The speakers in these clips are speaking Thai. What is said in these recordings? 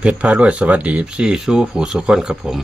เพชรพารวยสวัสดีซี่สู้ผู้สุคนกับผม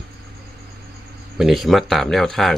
วันนี้ขิมาตามแนวทาง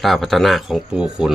ท่าพัฒนาของปูขุน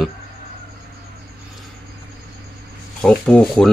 ของปูขุน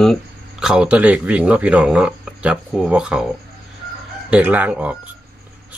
เข่าตะเลกวิ่งเนาะพี่น้องเนาะจับคู่บ่เขาเลขล่างออก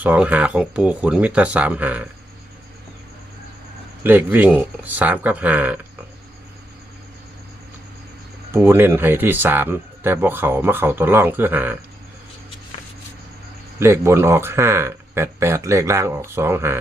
สองหาของปูขุนมิตรสามหา เลขวิ่งสามกับหาปูเน้นให้ที่สามแต่บ่เขามาเข่าตัวร่องคือหา เลขบนออกห้าแปดแปดเลขล่างออกสองหา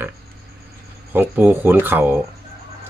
ของปูขุนเขา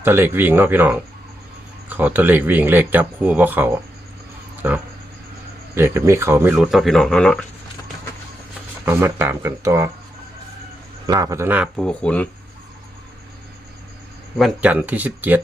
ตะเลกวิ่งเนาะพี่น้อง เขาตะเลกวิ่งเลขจับคู่บ่เขาเนาะเลขมีเขาไม่รุดเนาะพี่น้องเขาเนาะเอามาตามกันต่อล่าพัฒนาปูขุน วันจันทร์ที่สิบเจ็ด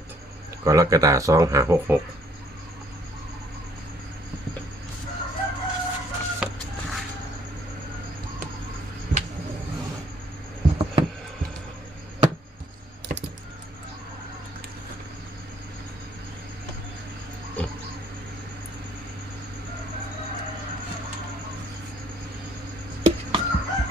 กรกฎาคมสองหาหกหก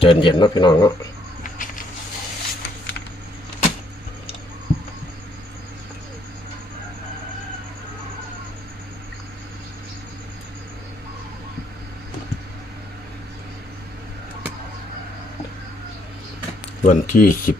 เจนเย็นนะพี่น้องเนาะวันที่สิบ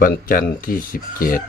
วันจันทร์ที่สิบเจ็ด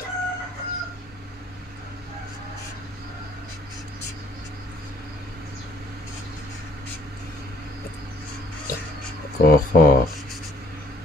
กข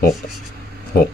หกหก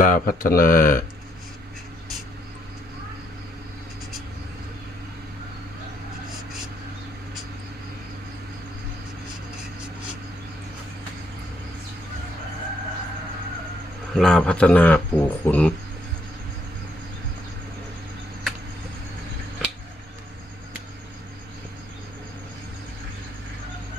ลาพัฒนาาพัฒนาปู่ขุน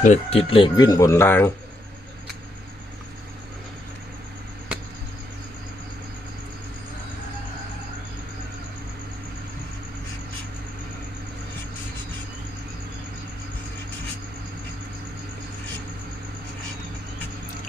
เลขติดเล็กวิ่นบนราง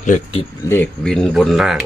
เลขติดเลขวินบนล่าง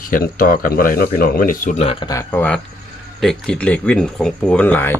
เขียนต่อกันบ่ไรเนาะพี่น้องไม่ได้สุดหนากระดาษเพราะว่าเลขติดเลขวินของปูมันหลาย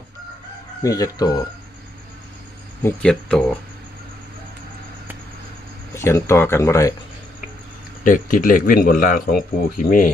มีจักโต มีเจ็ดโต เขียนต่อกันบ่ไรเลขติดเลขวินบนล่างของปูขิมี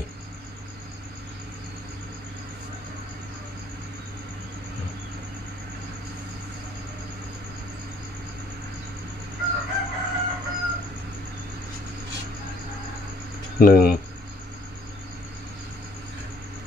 หนึ่ง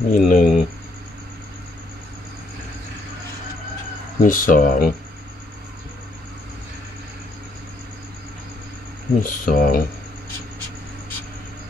มีหนึ่งมีสองมีสอง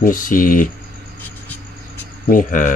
มีสี่มีห้า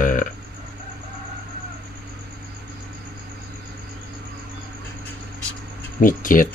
มีเจ็ด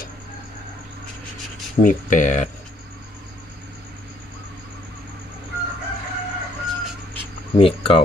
มีแปด มีเก้า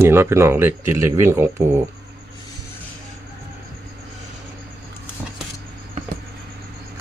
นี่เนาะพี่น้องเหล็กติดเหล็กวิ่นของปู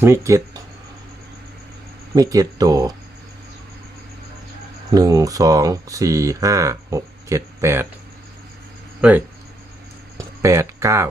มีเจ็ดมีเจ็ดตัวหนึ่งสองสี่ห้าหกเจ็ดแปด เฮ้ยแปดเก้า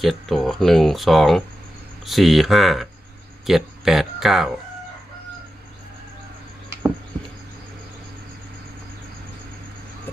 เจ็ดตัวหนึ่งสองสี่ห้าเจ็ดแปดเก้า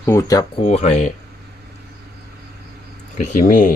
ผู้จับคู่ให้ก็คิมี่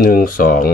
หนึ่งสอง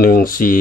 หนึ่งสี่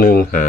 หนึ่งห้า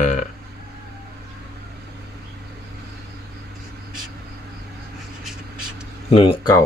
หนึ่งเก้า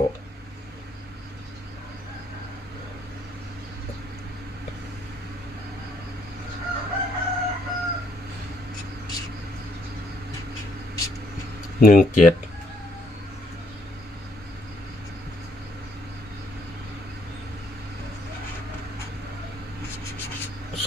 หนึ่งเจ็ด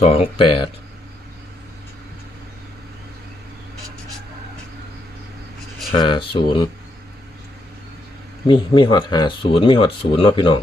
สองแปดห้าศูนย์มีมีหอดหาศูนย์มีหอดศูนย์เนาะพี่น้อง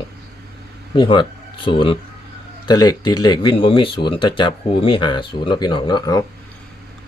มีหอดศูนย์แต่เลขติดเหลขวินบ่มีศูนย์แต่จับคูมีหาศูนย์เนาะพี่น้องเนาะเอา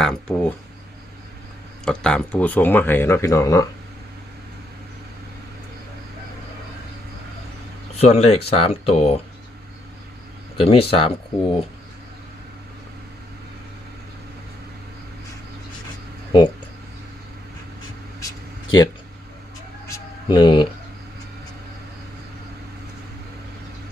ตามปูก็ตามปูทรงมาให้เนาะพี่น้องเนาะส่วนเลขสามตัวก็มีสามคู หก เจ็ดหนึ่ง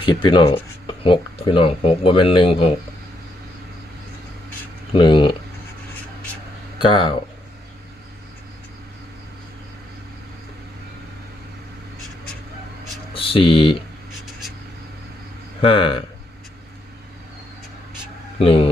ผิดพี่น้องหกพี่น้องหกบ่แม่นหนึ่งหกหนึ่งเก้าสี่ห้าหนึ่ง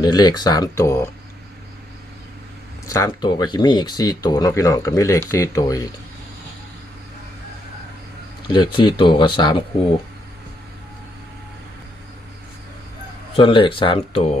ในเลขสามตัวสามตัวก็จะมีอีกสี่ตัวเนาะพี่น้องก็มีเลขสี่ตัวอีก เลขสี่ตัวก็สามคู่ ส่วนเลขสามตัว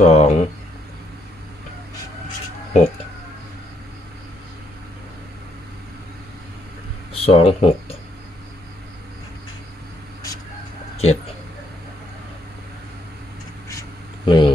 สองหกสองหก เจ็ดหนึ่ง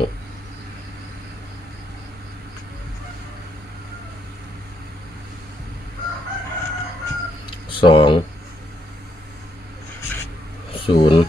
สองศูนย์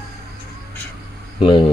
หนึ่ง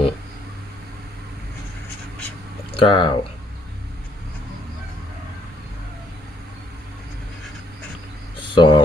เก้าสอง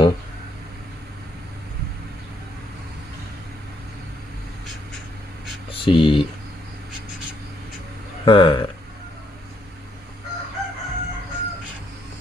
สี่ ห้า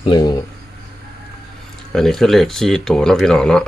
หนึ่งอันนี้คือเลขสี่ตัวเนาะพี่น้องเนาะ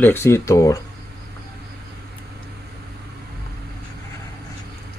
เลขสี่ตัว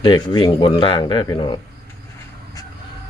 เลขวิ่งบนล่างได้พี่น้อง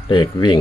เลขวิ่ง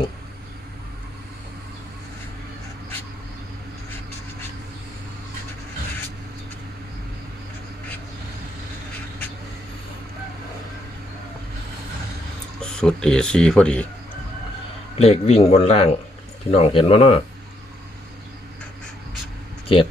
สุดเอซีพอดี เลขวิ่งบนล่าง พี่น้องเห็นมั้เนาะเจ็ด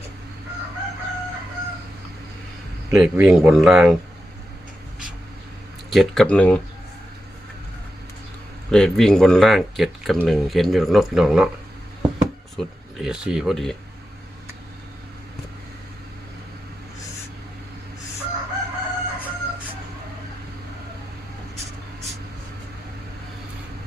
เลขวิ่งบนล่างเจ็ดกับหนึ่งเลขวิ่งบนล่างเจ็ดกับหนึ่งเห็นอยู่เนาะพี่น้องเนาะสุดเอซีพอดี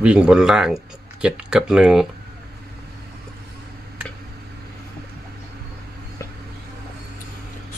วิ่งบนล่างเจ็ดกับหนึ่ง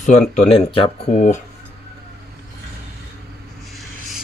ส่วนตัวเน้นจับคู่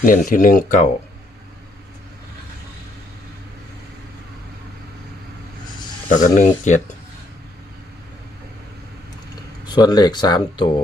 เน้นที่หนึ่งเก่าแล้วก็หนึ่งเจ็ดส่วนเลขสามตัว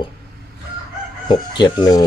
หกเจ็ดหนึ่ง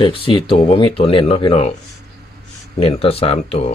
เลขสี่ตัวว่ามีตัวเน้นเนาะพี่น้อง เน้นแต่สามตัว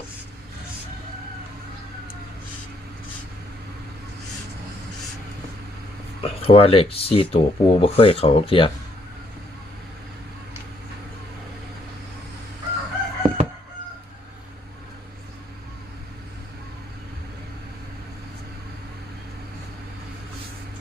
เพราะว่าเลขสี่ตัวปูบ่เคยเขาเทีย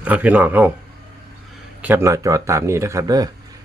เอาพี่น้องเฮาแคปหน้าจอตามนี้นะครับเด้อ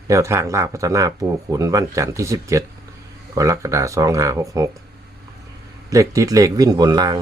แนวทางล่าพัฒนาปูขุนวันจันทร์ที่สิบเจ็ดกรกฎาคมสองหาหกหกเลขติดเลขวิ่นบนล่าง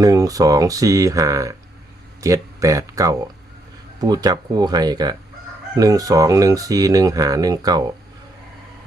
หนึ่งสองสี่หาเจ็ดแปดเก้าปูจับคู่ให้กะหนึ่งสองหนึ่งสี่หนึ่งหาหนึ่งเก้า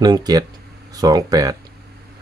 หนึ่งเจ็ดสองแปด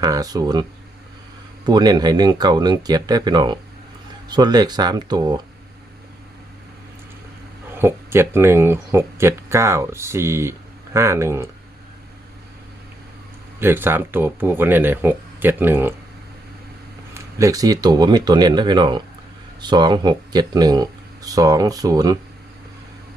หาศูนย์ปูเน้นให้หนึ่งเก้าหนึ่งเจ็ดได้พี่น้อง ส่วนเลขสามตัว หกเจ็ดหนึ่งหกเจ็ดเก้าสี่ห้าหนึ่งเลขสามตัวปูก็เน้นในหกเจ็ดหนึ่งเลขสี่ตัวว่ามีตัวเน้นนะพี่น้องสองหกเจ็ดหนึ่งสองศูนย์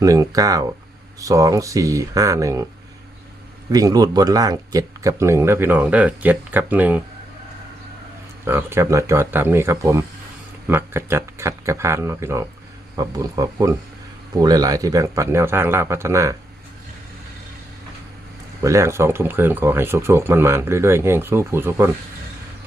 หนึ่งเก้าสองสี่ห้าหนึ่งวิ่งรูดบนล่างเจ็ดกับหนึ่งเด้พี่น้องเด้อเจ็ดกับหนึ่งเอาแคปหน้าจอตามนี้ครับผม มักกระจัดขัดกระพานเนาะพี่น้องขอบบุญขอบคุณ ปูหลาย ๆ ที่แบ่งปันแนวทางล่าพัฒนาไว้แรงสองทุ่มคืนขอให้โชคๆมันๆเรื่อยๆแห้งสู้ผู้ทุกคน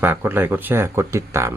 ฝากกดไลค์กดแชร์กดติดตาม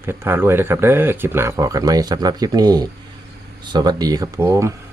เพชรพารวยนะครับเด้อคลิปหนาพอกันไหมสำหรับคลิปนี้ สวัสดีครับผม